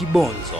Kibonzo.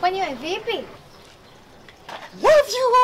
Kwani wewe vipi? Love you.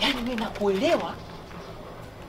Yaani mimi nakuelewa,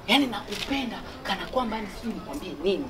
yaani nakupenda kana kwamba sijui nikwambie nini.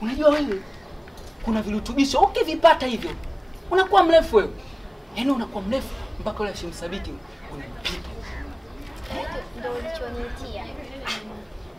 Unajua wewe kuna virutubisho ukivipata hivyo unakuwa mrefu wewe, yaani unakuwa mrefu mpaka ule unapita. Ndio ulichoniitia.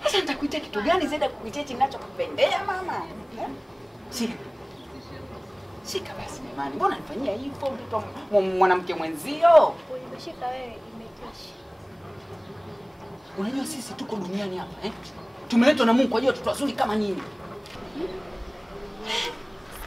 Sasa nitakuitia kitu gani zaidi ya kukuitia hichi ninachokupendea mama? Sika Shika. Basi jamani. Mbona nifanyia hivyo mtoto wa mwanamke mwenzio? Ulivyoshika wewe imetosha. Unajua sisi tuko duniani hapa eh? Tumeletwa na Mungu kwa ajili ya watoto wazuri kama nyinyi.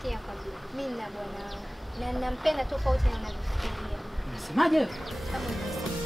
Sikia kwa mimi nina bwana wangu na ninampenda tofauti na unavyofikiria. Unasemaje wewe?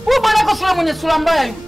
Huyu bwana yako sura mwenye sura mbaya yule.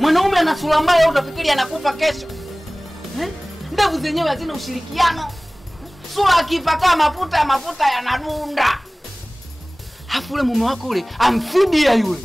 Mwanaume ana sura mbaya utafikiri anakufa kesho. Eh? Ndevu zenyewe hazina ushirikiano. Sura akipakaa mafuta mafuta yanadunda. Hafu ule mume wako ule amfibia yule.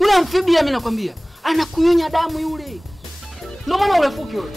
Yule amfibia mimi nakwambia. Anakunyonya damu yule. Ndio maana urefuki yule.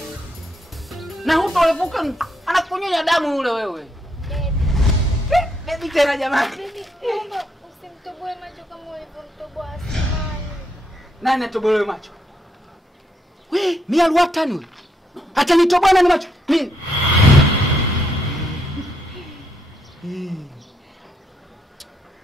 Na hutorefuka anakunyonya damu yule wewe. Baby, Baby tena jamani. usimtoboe macho kama ulivyomtoboa Asmani. Nani atobolewe macho? We, mi aluatani huyu. Atanitoboa nani macho? Mimi.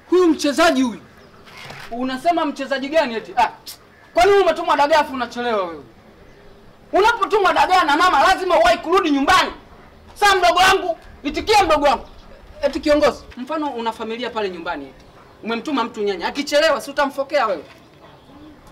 Huyu mchezaji huyu. Unasema mchezaji gani eti? Ah. kwa nini umetumwa dagaa afu unachelewa wewe? Unapotumwa dagaa na mama lazima uwahi kurudi nyumbani. Saa mdogo wangu, itikia mdogo wangu. Eti kiongozi, mfano una familia pale nyumbani eti. Umemtuma mtu nyanya, akichelewa si utamfokea wewe?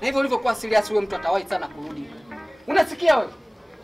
Na hivyo ulivyokuwa serious wewe mtu atawahi sana kurudi. Unasikia wewe?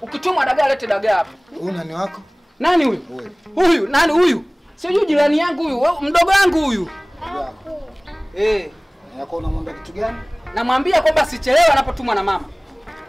Ukitumwa dagaa lete dagaa hapa. Huyu nani wako? Nani huyu? Huyu. Huyu, nani huyu? Sijui jirani yangu huyu, mdogo wangu huyu. Eh, Yako unamwambia kitu gani? namwambia kwamba sichelewe anapotumwa na mama.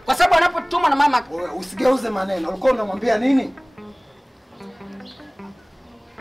Kwa sababu anapotumwa na mama, Wewe usigeuze maneno. Ulikuwa unamwambia nini?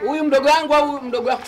Huyu mdogo wangu au mdogo wako?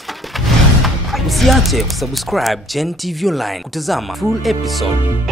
Usiache kusubscribe Gen TV Online kutazama full episode